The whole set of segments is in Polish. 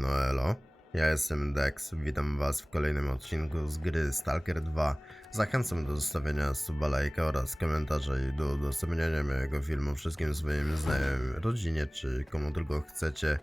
No elo, ja jestem Dex, witam was w kolejnym odcinku z gry Stalker 2. Zachęcam do zostawienia suba, lajka oraz komentarza i do udostępniania mojego filmu wszystkim swoim znajomym, rodzinie czy komu tylko chcecie.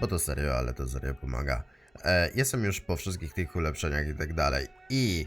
Bo to serio, ale to serio pomaga. E, jestem już po wszystkich tych ulepszeniach i tak dalej i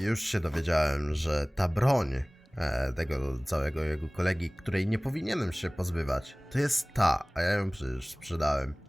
już się dowiedziałem, że ta broń e, tego całego jego kolegi, której nie powinienem się pozbywać, to jest ta, a ja ją przecież sprzedałem.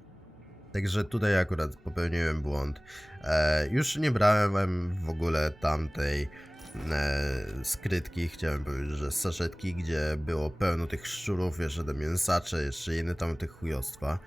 Także tutaj akurat popełniłem błąd. E, już nie brałem w ogóle tamtej e, skrytki, chciałem powiedzieć, że saszetki, gdzie było pełno tych szczurów, jeszcze te mięsacze, jeszcze inne tam tych chujostwa.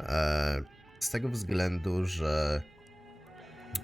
E, z tego względu, że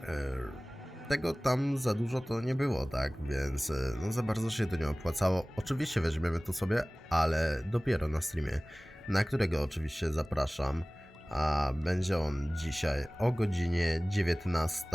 e, tego tam za dużo to nie było, tak? Więc e, no za bardzo się to nie opłacało. Oczywiście weźmiemy to sobie, ale dopiero na streamie, na którego oczywiście zapraszam. A będzie on dzisiaj o godzinie 19.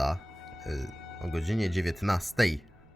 y, O godzinie 19.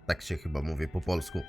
Tak się chyba mówi po polsku.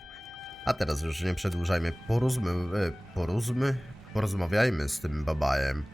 A teraz już nie przedłużajmy. Porozmy, y, porozmy, porozmawiajmy z tym babajem.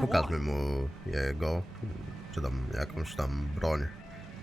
Pokażmy mu jego, czy tam jakąś tam broń.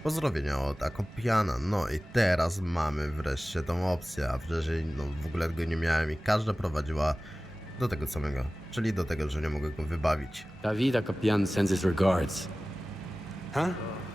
Pozdrowienia od Akopiana. No i teraz mamy wreszcie tą opcję, a wcześniej no, w ogóle go nie miałem i każda prowadziła do tego samego. Czyli do tego, że nie mogę go wybawić. David Akapian sends his regards. Huh?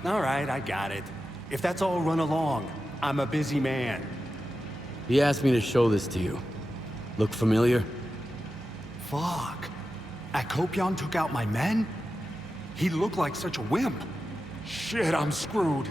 All right, I got it. If that's all, run along. I'm a busy man. He asked me to show this to you. Look familiar? Fuck. Akopian took out my men? He looked like such a wimp. Shit, I'm screwed.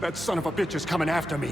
That son of a bitch is coming after me.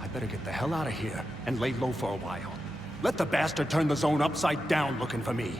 I better get the hell out of here and lay low for a while. Let the bastard turn the zone upside down looking for me.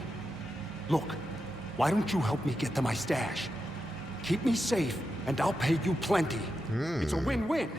Look, why don't you help me get to my stash? Keep me safe, and I'll pay you plenty. It's a win-win.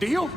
Deal?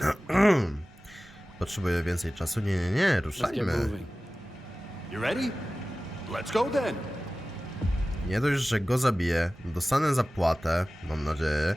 Potrzebuję więcej czasu. Nie, nie, nie, ruszajmy. You ready? Let's go then. Nie dość, że go zabiję, dostanę zapłatę, mam nadzieję,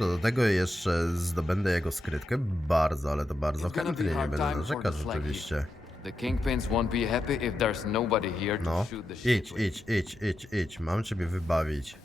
to do tego jeszcze zdobędę jego skrytkę. Bardzo, ale to bardzo chętnie, nie będę flag rzeczywiście. The Kingpins won't be happy if there's nobody here to No, shoot the shit idź, idź, idź, idź, idź, mam ciebie wybawić.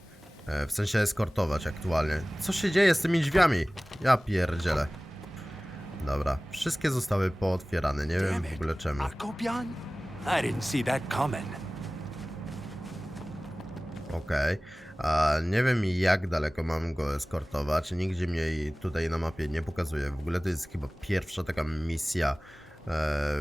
E, w sensie eskortować aktualnie. Co się dzieje z tymi drzwiami? Ja pierdzielę. Dobra, wszystkie zostały pootwierane, nie wiem w ogóle czemu. Akopion? I A Nie wiem jak daleko mam go eskortować. Nigdzie mnie tutaj na mapie nie pokazuje. W ogóle to jest chyba pierwsza taka misja, e,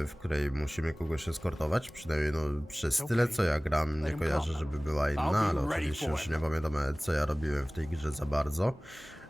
w której musimy kogoś eskortować. Przynajmniej no, przez tyle co ja gram, nie kojarzę, żeby była inna, ale oczywiście już nie pamiętam e, co ja robiłem w tej grze za bardzo.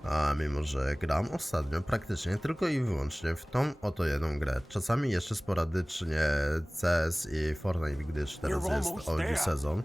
A mimo, że gram ostatnio praktycznie tylko i wyłącznie w tą oto jedną grę. Czasami jeszcze sporadycznie CS i Fortnite, gdyż teraz jest OG sezon.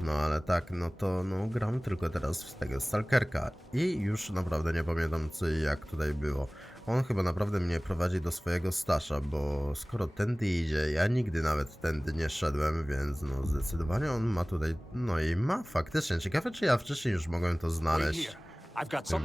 No ale tak, no to no gram tylko teraz w tego Stalkerka i już naprawdę nie pamiętam co i jak tutaj było. On chyba naprawdę mnie prowadzi do swojego stasza, bo skoro tędy idzie, ja nigdy nawet tędy nie szedłem, więc no zdecydowanie on ma tutaj, no i ma faktycznie. Ciekawe czy ja wcześniej już mogłem to znaleźć.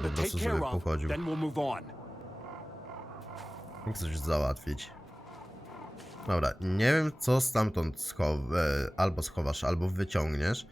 po prostu sobie pochodził. Mógł coś załatwić. Dobra, nie wiem co stamtąd schow e, albo schowasz, albo wyciągniesz.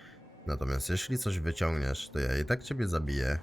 Natomiast jeśli coś wyciągniesz, to ja i tak ciebie zabiję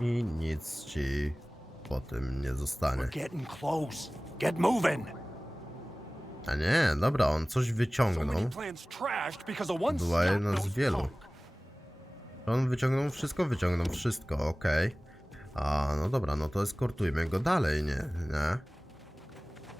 i nic ci po tym nie zostanie. A nie, dobra, on coś wyciągnął. Była jedna z wielu. On wyciągnął wszystko, wyciągnął wszystko, okej. A, no dobra, no to eskortujmy go dalej, nie? Nie?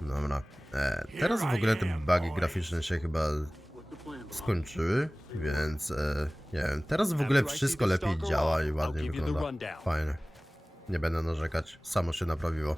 Dobra. E, teraz w ogóle te bugi graficzne się chyba skończyły, więc e, nie wiem. Teraz w ogóle wszystko lepiej działa i ładnie wygląda. Fajnie. Nie będę narzekać, samo się naprawiło.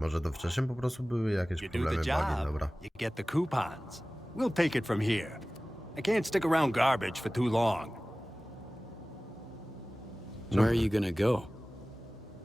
Może to wcześniej po prostu były jakieś problemy bugi, dobra. We'll take it from here. I can't stick around garbage for too long. Where are you gonna go?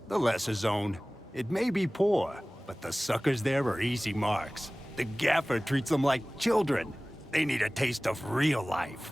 The lesser zone. It may be poor, but the suckers there are easy marks. The gaffer treats them like children. They need a taste of real life.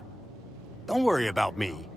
Don't worry about me.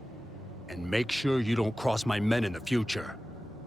And make sure you don't cross my men in the future.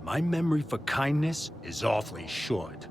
My memory for kindness is awfully short.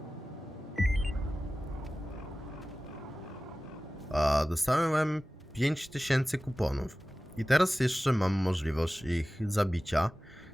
a dostałem 5000 kuponów. I teraz jeszcze mam możliwość ich zabicia,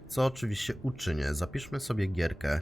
co oczywiście uczynię. Zapiszmy sobie gierkę.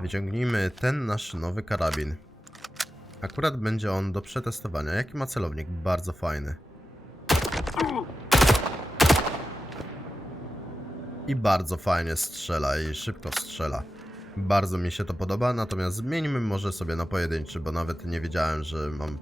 Wyciągnijmy ten nasz nowy karabin. Akurat będzie on do przetestowania. Jaki ma celownik? Bardzo fajny. I bardzo fajnie strzela i szybko strzela. Bardzo mi się to podoba, natomiast zmieńmy może sobie na pojedynczy, bo nawet nie wiedziałem, że mam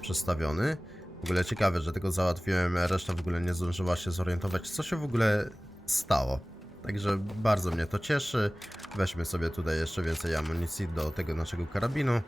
przestawiony. W ogóle ciekawe, że tego załatwiłem, reszta w ogóle nie zdążyła się zorientować, co się w ogóle stało. Także bardzo mnie to cieszy. Weźmy sobie tutaj jeszcze więcej amunicji do tego naszego karabinu.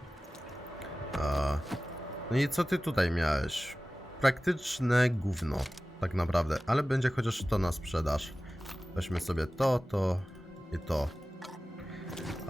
No i co ty tutaj miałeś? Praktyczne gówno, tak naprawdę, ale będzie chociaż to na sprzedaż. Weźmy sobie to, to i to.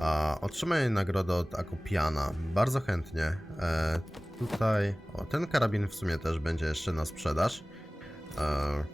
A, otrzymaj nagrodę od Akopiana. Bardzo chętnie. E, tutaj. O, ten karabin w sumie też będzie jeszcze na sprzedaż. E,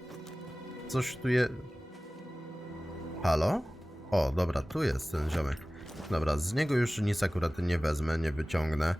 coś tu jest. Halo? O, dobra, tu jest ten ziomek. Dobra, z niego już nic akurat nie wezmę, nie wyciągnę.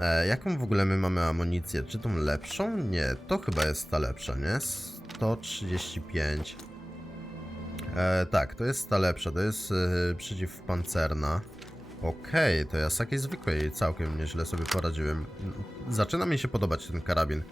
E, jaką w ogóle my mamy amunicję? Czy tą lepszą? Nie, to chyba jest ta lepsza, nie? 135. E, tak, to jest ta lepsza, to jest e, przeciwpancerna. Okej, to ja z takiej zwykłej całkiem nieźle sobie poradziłem. Zaczyna mi się podobać ten karabin.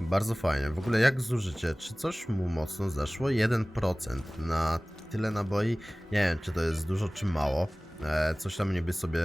Bardzo fajnie. W ogóle jak zużycie? Czy coś mu mocno zeszło? 1% na tyle naboi. Nie wiem, czy to jest dużo, czy mało. E, coś tam niby sobie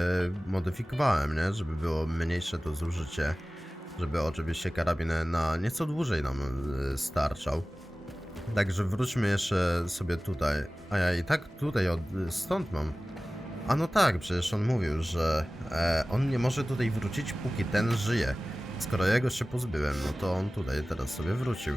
modyfikowałem, nie? Żeby było mniejsze to zużycie. Żeby oczywiście karabin na nieco dłużej nam e, starczał. Także wróćmy jeszcze sobie tutaj. A ja i tak tutaj od, stąd mam. A no tak, przecież on mówił, że e, on nie może tutaj wrócić, póki ten żyje. Skoro ja go się pozbyłem, no to on tutaj teraz sobie wrócił.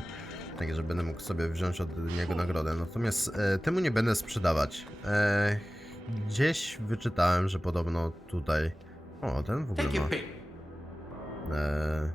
Także będę mógł sobie wziąć od niego nagrodę. Natomiast e, temu nie będę sprzedawać. E, gdzieś wyczytałem, że podobno tutaj. O, ten w ogóle ma. E,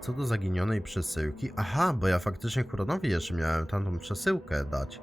co do zaginionej przesyłki? Aha, bo ja faktycznie Kuronowi jeszcze miałem tamtą przesyłkę dać.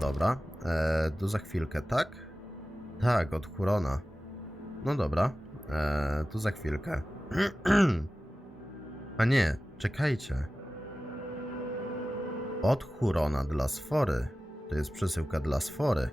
Dobra, e, to za chwilkę, tak? Tak, od Hurona. No dobra, e, to za chwilkę. A nie, czekajcie. Od Hurona dla Sfory. To jest przesyłka dla Sfory.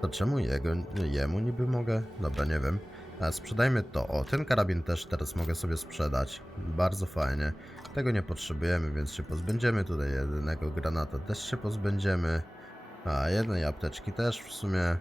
To czemu jego, jemu niby mogę? Dobra, nie wiem. A sprzedajmy to. O, ten karabin też teraz mogę sobie sprzedać. Bardzo fajnie. Tego nie potrzebujemy, więc się pozbędziemy. Tutaj jednego granata też się pozbędziemy. A, jednej apteczki też w sumie.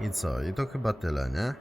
I co? I to chyba tyle, nie?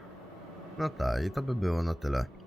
No tak, i to by było na tyle.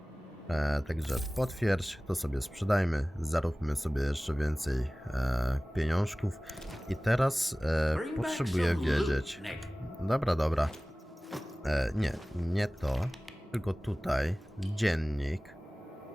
E, także potwierdź, to sobie sprzedajmy, zaróbmy sobie jeszcze więcej e, pieniążków. I teraz e, potrzebuję wiedzieć. Dobra, dobra. E, nie, nie to. Tylko tutaj. Dziennik.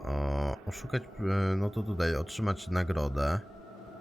O, oszukać, e, no to tutaj otrzymać nagrodę.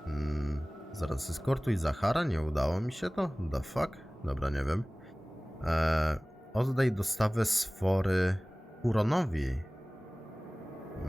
Mm, zaraz, eskortuj Zachara? Nie udało mi się to? The fuck? Dobra, nie wiem. E, oddaj dostawę sfory Huronowi.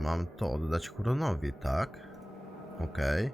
Mam to oddać Huronowi, tak? Okej.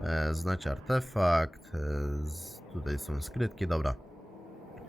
E, Znać artefakt. E, z, tutaj są skrytki, dobra.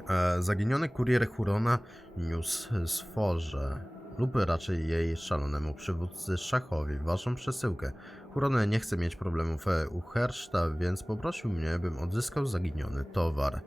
E, zaginiony kurier Hurona niósł sforze, lub raczej jej szalonemu przywódcy Szachowi, waszą przesyłkę. Huron nie chce mieć problemów e, u Herszta, więc poprosił mnie, bym odzyskał zaginiony towar.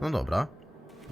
No dobra.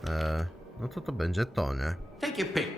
E, no to to będzie to, nie? Take your pick.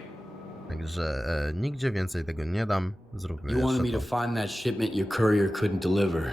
Także e, nigdzie więcej tego nie dam. Zróbmy You wanted me jeszcze to to. find that shipment your courier couldn't deliver.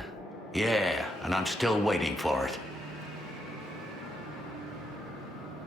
Yeah, and I'm still waiting for it.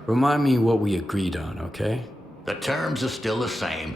Remind me what we agreed on, okay? The terms are still the same.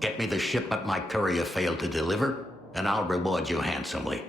Get me the shipment my courier failed to deliver, and I'll reward you handsomely.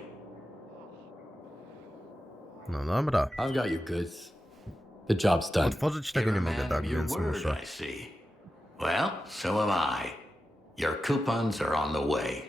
No dobra. I've got your goods. The job's done. Otworzyć tego nie mogę, tak, więc muszę. I see. Well, so am I. Your coupons are on the way.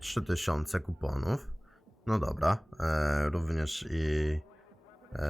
3000 kuponów. No dobra. E, również i e,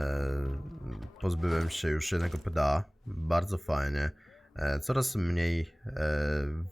pozbyłem się już jednego PDA. Bardzo fajnie. E, coraz mniej e,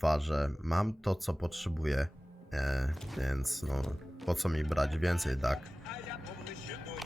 ważę. Mam to, co potrzebuję. E, więc no, po co mi brać więcej, tak?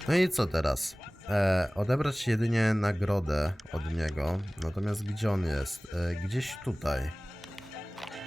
No i co teraz? E, odebrać jedynie nagrodę od niego. Natomiast gdzie on jest? E, gdzieś tutaj.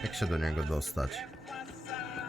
Jak się do niego dostać?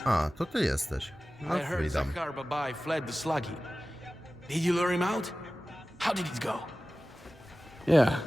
A, to ty jesteś. No, I heard witam. Zakhar Babai fled the Sluggy. Did you lure him out? How did it go? Yeah,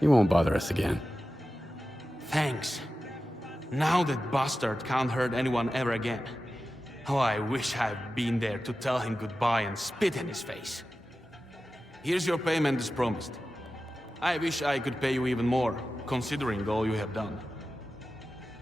he won't bother us again. Thanks. Now that bastard can't hurt anyone ever again. Oh, I wish I'd been there to tell him goodbye and spit in his face. Here's your payment as promised. I wish I could pay you even more, considering all you have done.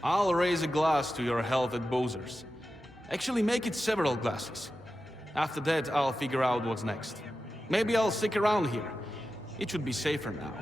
I'll raise a glass to your health at Bowser's. Actually, make it several glasses. After that, I'll figure out what's next. Maybe I'll stick around here. It should be safer now.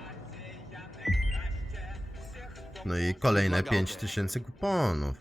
No i kolejne 5000 kuponów.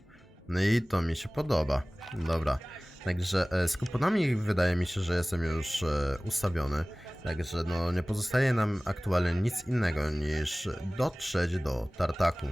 No i to mi się podoba. Dobra. Także e, z kuponami wydaje mi się, że jestem już e, ustawiony. Także no nie pozostaje nam aktualnie nic innego niż dotrzeć do Tartaku.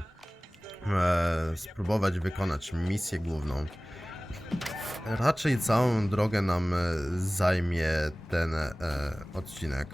E, spróbować wykonać misję główną. Raczej całą drogę nam e, zajmie ten e, odcinek.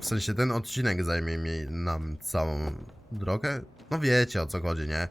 W sensie ten odcinek zajmie mi nam całą drogę. No wiecie o co chodzi, nie?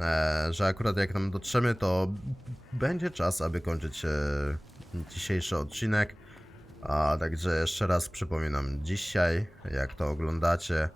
E, że akurat jak tam dotrzemy, to będzie czas, aby kończyć e, dzisiejszy odcinek. A także jeszcze raz przypominam, dzisiaj, jak to oglądacie,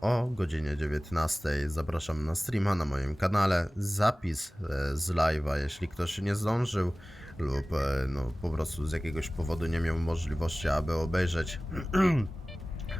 o godzinie 19 zapraszam na streama na moim kanale. Zapis e, z live'a, jeśli ktoś nie zdążył lub e, no, po prostu z jakiegoś powodu nie miał możliwości, aby obejrzeć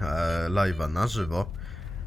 e, live'a na żywo.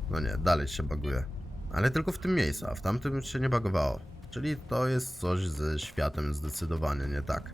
No nie, dalej się baguje. Ale tylko w tym miejscu, a w tamtym się nie bagowało. Czyli to jest coś ze światem zdecydowanie nie tak.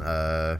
E,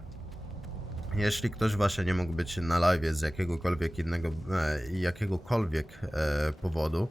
jeśli ktoś właśnie nie mógł być na live z jakiegokolwiek innego, e, jakiegokolwiek e, powodu,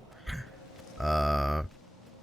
e,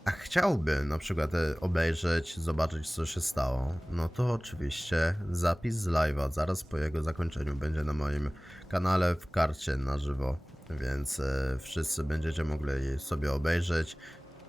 a chciałby na przykład e, obejrzeć, zobaczyć co się stało, no to oczywiście zapis z live'a zaraz po jego zakończeniu będzie na moim kanale w karcie na żywo, więc wszyscy będziecie mogli sobie obejrzeć.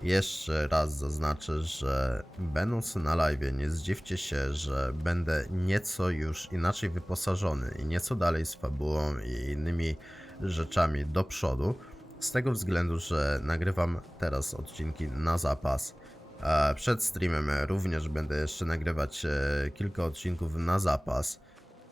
Jeszcze raz zaznaczę, że będąc na live, nie zdziwcie się, że będę nieco już inaczej wyposażony i nieco dalej z fabułą i innymi rzeczami do przodu. Z tego względu, że nagrywam teraz odcinki na zapas. E, Przed streamem również będę jeszcze nagrywać e, kilka odcinków na zapas,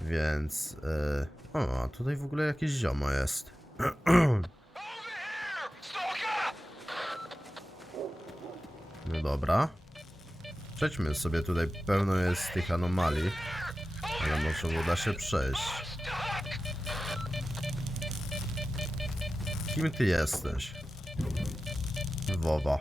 więc... e, O, tutaj w ogóle jakieś ziomo jest. No dobra. Przejdźmy sobie, tutaj pełno jest tych anomalii, ale może uda się przejść. Kim ty jesteś? Wowa.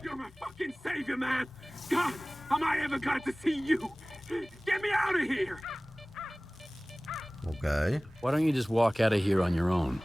Okej. Why don't you just walk out of here on your own?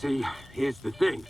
See, here's the thing.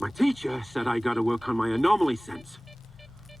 My teacher said I gotta work on my anomaly sense.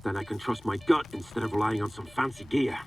Then I can trust my gut instead of relying on some fancy gear.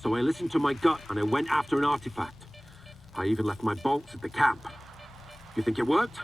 So I listened to my gut and I went after an artifact. I even left my bolts at the camp. You think it worked?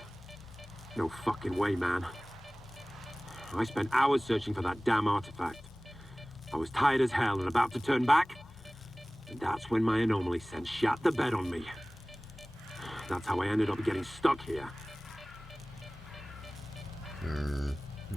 No fucking way, man. I spent hours searching for that damn artifact. I was tired as hell and about to turn back. And that's when my anomaly sense shot the bed on me. That's how I ended up getting stuck here.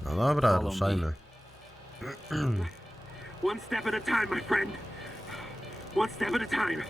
No dobra, Follow me. ruszajmy. One step at a time, my friend. One step at a time.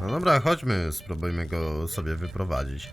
No dobra, chodźmy, spróbujmy go sobie wyprowadzić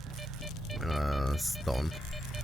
e, stąd.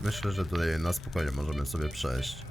Myślę, że tutaj na spokojnie możemy sobie przejść.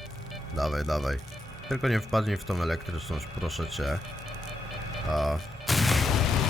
Dawaj, dawaj. Tylko nie wpadnij w tą elektryczność, proszę cię. A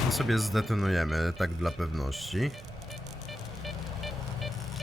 my sobie zdetonujemy, tak dla pewności.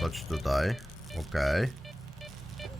Chodź tutaj. Okej.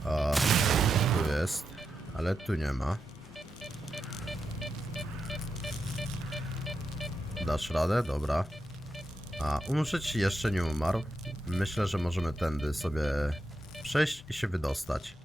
A tu jest, ale tu nie ma. Dasz radę? Dobra. A umrzeć jeszcze nie umarł. Myślę, że możemy tędy sobie przejść i się wydostać.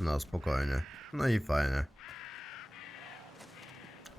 No spokojnie. No i fajnie.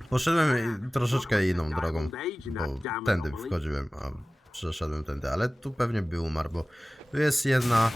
Poszedłem troszeczkę inną drogą, bo tędy wchodziłem, a przeszedłem tędy, ale tu pewnie by umarł, bo tu jest jedna,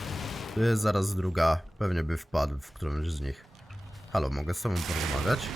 tu jest zaraz druga, pewnie by wpadł w którąś z nich. Halo, mogę z tobą porozmawiać?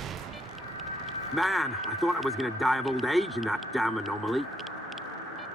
Man, I thought I was gonna die of old age in that damn anomaly.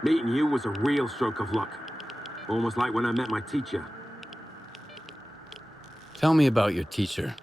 Meeting you was a real stroke of luck. Almost like when I met my teacher. Tell me about your teacher.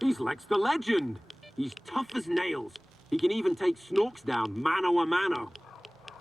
He's Lex the Legend. He's tough as nails. He can even take snorks down mano a mano.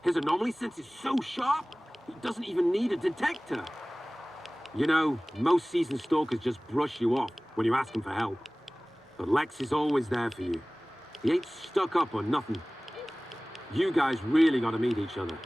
His anomaly sense is so sharp, he doesn't even need a detector. You know, most seasoned stalkers just brush you off when you ask him for help. But Lex is always there for you. He ain't stuck up or nothing. You guys really gotta meet each other.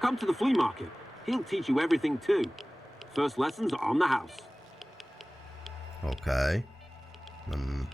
Come to the flea market. He'll teach you everything too. First lessons are on the house. Okay. Mm,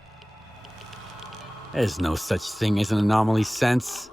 There's no such thing as an anomaly sense.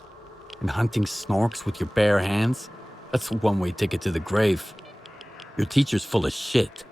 And hunting snorks with your bare hands? That's a one way ticket to the grave. Your teacher's full of shit.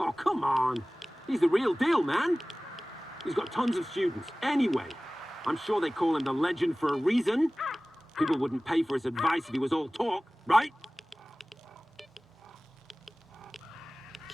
Oh, come on. He's the real deal, man. He's got tons of students. Anyway, I'm sure they call him the legend for a reason. People wouldn't pay for his advice if he was all talk, right?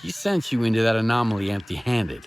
He sent you into that anomaly empty handed.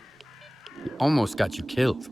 He almost got you killed.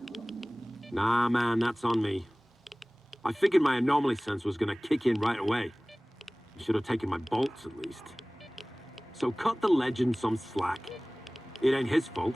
Nah, man, that's on me. I figured my anomaly sense was gonna kick in right away. I should have taken my bolts at least. So cut the legend some slack. It ain't his fault.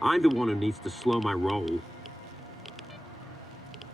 I'm the one who needs to slow my roll.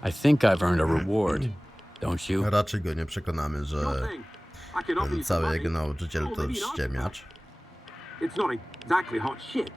I think I've earned a reward, don't you? raczej go nie przekonamy, że ten cały jego nauczyciel to ściemiacz. It's not exactly hot shit,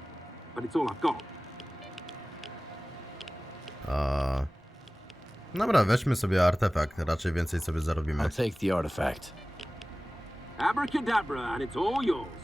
but it's all I've got. A... Dobra, weźmy sobie artefakt, raczej więcej sobie zarobimy. I'll take the artifact. Abracadabra, and it's all yours.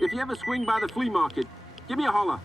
If you ever swing by the flea market, give me a holler.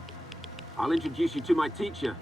I'll introduce you to my teacher.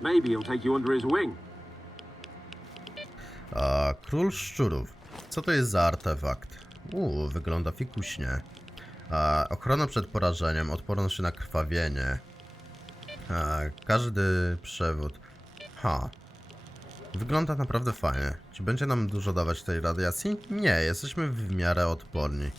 Maybe he'll take you under his wing. A, król szczurów. Co to jest za artefakt? Uuu, wygląda fikuśnie. A, ochrona przed porażeniem, odporność na krwawienie. A, każdy przewód. Ha. Wygląda naprawdę fajnie. Czy będzie nam dużo dawać tej radiacji? Nie, jesteśmy w miarę odporni.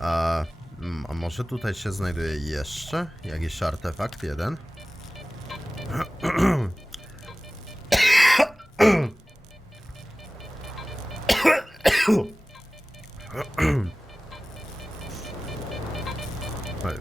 A, mm, a może tutaj się znajduje jeszcze jakiś artefakt jeden?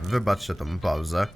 Wybaczcie tą pauzę.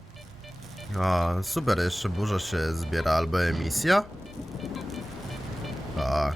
A, super, jeszcze burza się zbiera albo emisja?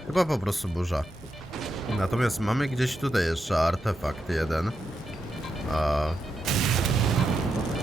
Chyba po prostu burza. Natomiast mamy gdzieś tutaj jeszcze artefakt jeden. A...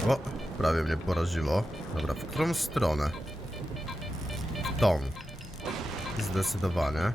O, prawie mnie poraziło. Dobra, w którą stronę? W tą. Zdecydowanie.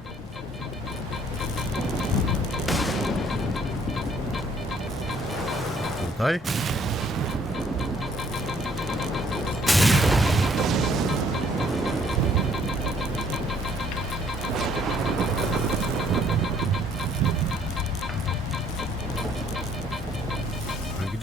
Tutaj?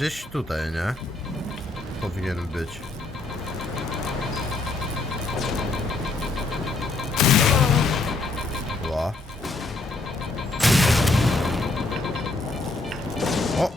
Gdzieś tutaj, nie? Powinien być. Ła. O!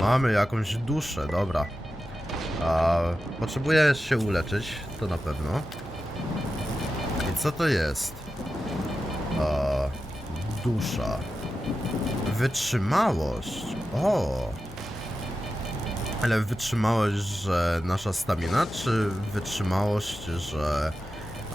Mamy jakąś duszę, dobra. A, potrzebuję się uleczyć, to na pewno. I co to jest? A, dusza. Wytrzymałość. O! Ale wytrzymałość, że nasza stamina, czy wytrzymałość, że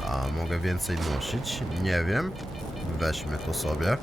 a, mogę więcej nosić? Nie wiem. Weźmy to sobie.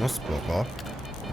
No spoko.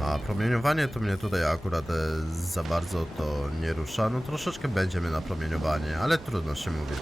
A promieniowanie to mnie tutaj akurat e, za bardzo to nie rusza. No troszeczkę będziemy na promieniowanie, ale trudno się mówi.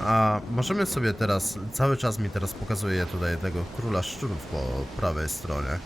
A możemy sobie teraz, cały czas mi teraz pokazuje tutaj tego króla szczurów po prawej stronie.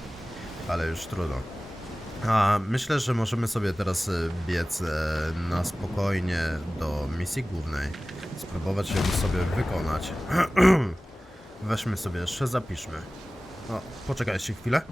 Ale już trudno. A myślę, że możemy sobie teraz e, biec e, na spokojnie do misji głównej. Spróbować ją sobie wykonać. Weźmy sobie jeszcze, zapiszmy. O, poczekajcie chwilę.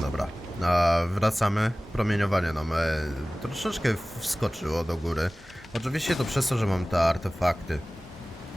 Dobra. A wracamy. Promieniowanie nam e, troszeczkę wskoczyło do góry. Oczywiście to przez to, że mam te artefakty.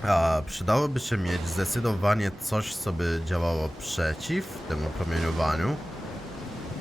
A przydałoby się mieć zdecydowanie coś, co by działało przeciw temu promieniowaniu.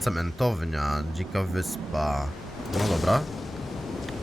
Cementownia, dzika wyspa. No dobra.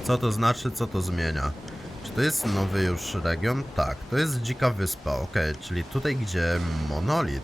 Co to znaczy, co to zmienia? Czy to jest nowy już region? Tak, to jest dzika wyspa, ok, czyli tutaj, gdzie monolit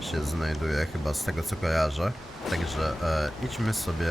się znajduje, chyba z tego co kojarzę. Także e, idźmy sobie,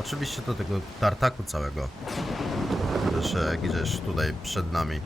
oczywiście do tego tartaku całego, który się gdzieś tutaj przed nami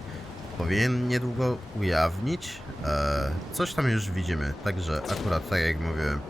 powinien niedługo ujawnić. E, coś tam już widzimy, także akurat tak jak mówiłem.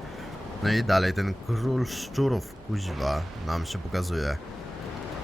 No i dalej, ten król szczurów kuźwa nam się pokazuje.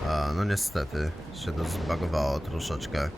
A, no niestety, się to zbagowało troszeczkę.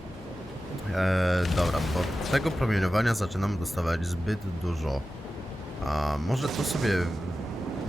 E, dobra, bo tego promieniowania zaczynam dostawać zbyt dużo. A może to sobie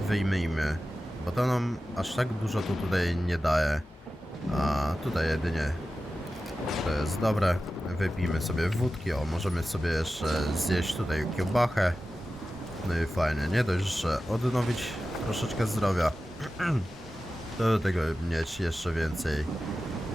wyjmijmy, bo to nam aż tak dużo tu tutaj nie daje. A tutaj jedynie to jest dobre. Wypijmy sobie wódki, o możemy sobie jeszcze zjeść tutaj kiełbachę. No i fajnie, nie dość, że odnowić troszeczkę zdrowia. To do tego mieć jeszcze więcej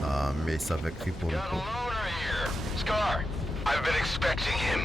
a, miejsca w ekwipunku. Got a loner here. Scar, I've been expecting him.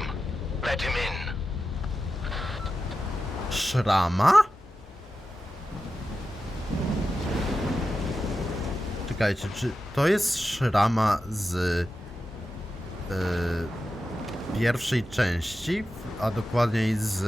Let him in. Szrama? Czekajcie, czy to jest szrama z e, pierwszej części, a dokładniej z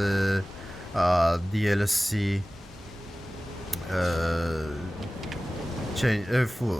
a, DLC e, cień, e, fu, e,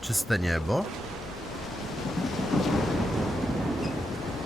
czyste niebo?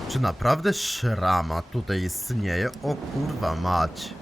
Czy naprawdę szrama tutaj istnieje? O kurwa mać.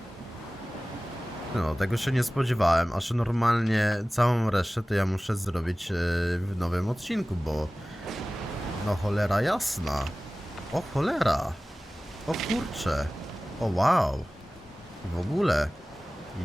No, tego się nie spodziewałem, aż normalnie całą resztę to ja muszę zrobić e, w nowym odcinku, bo... No cholera jasna. O cholera. O kurcze. O wow. W ogóle.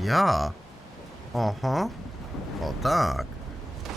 Ja. Oho. O tak.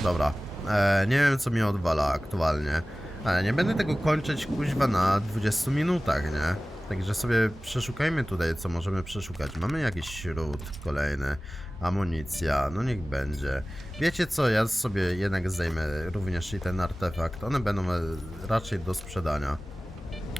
Dobra. E, nie wiem co mi odwala aktualnie. Ale nie będę tego kończyć kuźwa na 20 minutach, nie? Także sobie przeszukajmy tutaj, co możemy przeszukać. Mamy jakiś śród kolejny, amunicja, no niech będzie. Wiecie co, ja sobie jednak zdejmę również i ten artefakt. One będą e, raczej do sprzedania.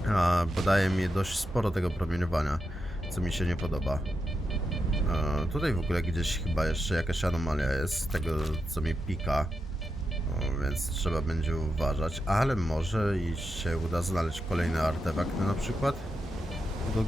A, podaje mi dość sporo tego promieniowania, co mi się nie podoba. E, tutaj w ogóle gdzieś chyba jeszcze jakaś anomalia jest tego, co mi pika. O, więc trzeba będzie uważać, ale może i się uda znaleźć kolejny artefakt na przykład.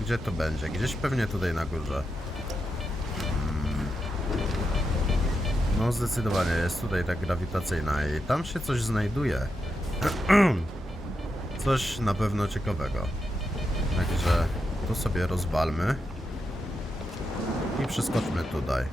Gdzie to będzie? Gdzieś pewnie tutaj na górze. Hmm. No zdecydowanie jest tutaj ta grawitacyjna i tam się coś znajduje. coś na pewno ciekawego. Także to sobie rozwalmy. I przeskoczmy tutaj.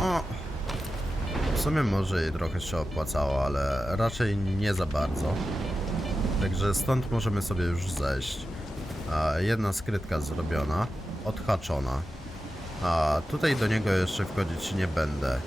O! W sumie może i trochę się opłacało, ale raczej nie za bardzo. Także stąd możemy sobie już zejść. Jedna skrytka zrobiona, odhaczona. A tutaj do niego jeszcze wchodzić nie będę.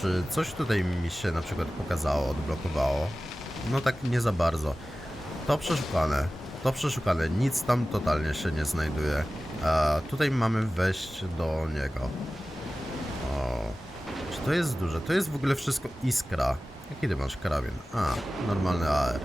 Czy coś tutaj mi się na przykład pokazało, odblokowało? No tak nie za bardzo. To przeszukane. To przeszukane. Nic tam totalnie się nie znajduje. A tutaj mamy wejść do niego. O. Czy to jest duże? To jest w ogóle wszystko iskra. Jaki ty masz karabin? A, normalny AR.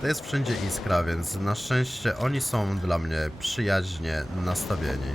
To jest wszędzie iskra, więc na szczęście oni są dla mnie przyjaźnie nastawieni.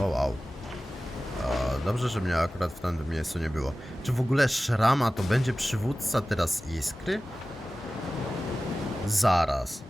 O wow. A, dobrze, że mnie akurat w tamtym miejscu nie było. Czy w ogóle Szrama to będzie przywódca teraz iskry? Zaraz.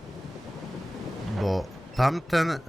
Bo tamten e,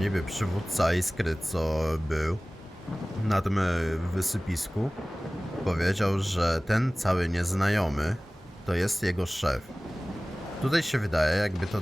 niby przywódca iskry, co był na tym e, wysypisku, powiedział, że ten cały nieznajomy to jest jego szef. Tutaj się wydaje, jakby to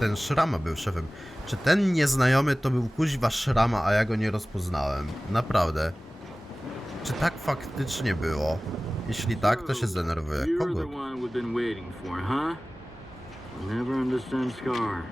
ten Szrama był szefem. Czy ten nieznajomy to był kuźwa Szrama, a ja go nie rozpoznałem? Naprawdę. Czy tak faktycznie było? Jeśli tak, to się zdenerwuję. Kogo? never understand Scar.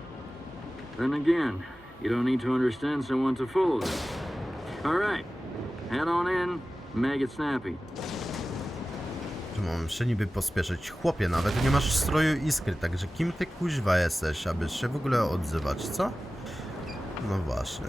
Then again, you don't need to understand someone to follow them. All right, head on in, make it snappy. Się niby pospieszyć? Chłopie, nawet nie masz stroju iskry, także kim ty kuźwa jesteś, aby się w ogóle odzywać, co? No właśnie.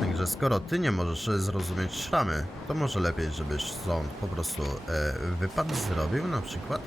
Także skoro ty nie możesz zrozumieć szramy, to może lepiej, żebyś stąd po prostu e, wypad zrobił na przykład?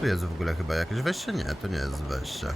Tu jest w ogóle chyba jakieś wejście? Nie, to nie jest wejście.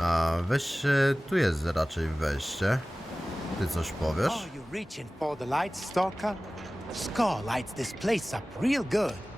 A wejście, tu jest raczej wejście. Ty coś powiesz? Oh, you reaching for the lights, Stalker? Scar lights this place up real good.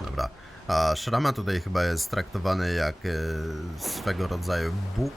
Dobra. A Szrama tutaj chyba jest traktowany jak e, swego rodzaju Bóg,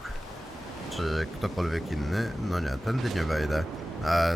czy ktokolwiek inny. No nie, tędy nie wejdę.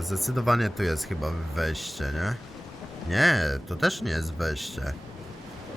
Zdecydowanie tu jest chyba wejście, nie? Nie, to też nie jest wejście.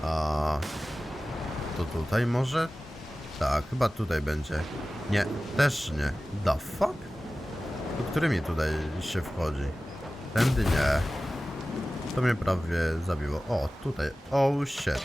A to tutaj może? Tak, chyba tutaj będzie. Nie, też nie. The fuck? To którymi tutaj się wchodzi? Tędy nie. To mnie prawie zabiło. O, tutaj. Oh shit.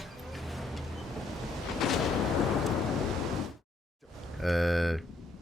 Eee,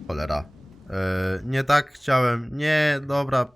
cholera. Eee, nie tak chciałem. Nie, dobra.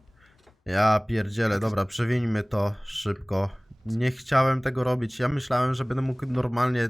Ja pierdzielę, dobra, przewieńmy to szybko. Nie chciałem tego robić. Ja myślałem, że będę mógł normalnie.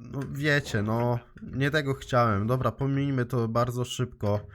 No, wiecie, no. Nie tego chciałem. Dobra, pomijmy to bardzo szybko.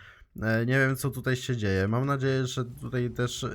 E, Nie wiem, co tutaj się dzieje. Mam nadzieję, że tutaj też.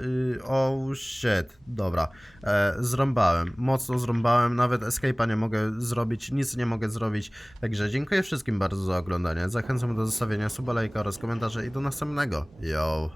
Oh shit. Dobra. E, zrąbałem. Mocno zrąbałem. Nawet escape'a nie mogę zrobić. Nic nie mogę zrobić. Także dziękuję wszystkim bardzo za oglądanie. Zachęcam do zostawienia suba, lajka oraz komentarza i do następnego. Yo.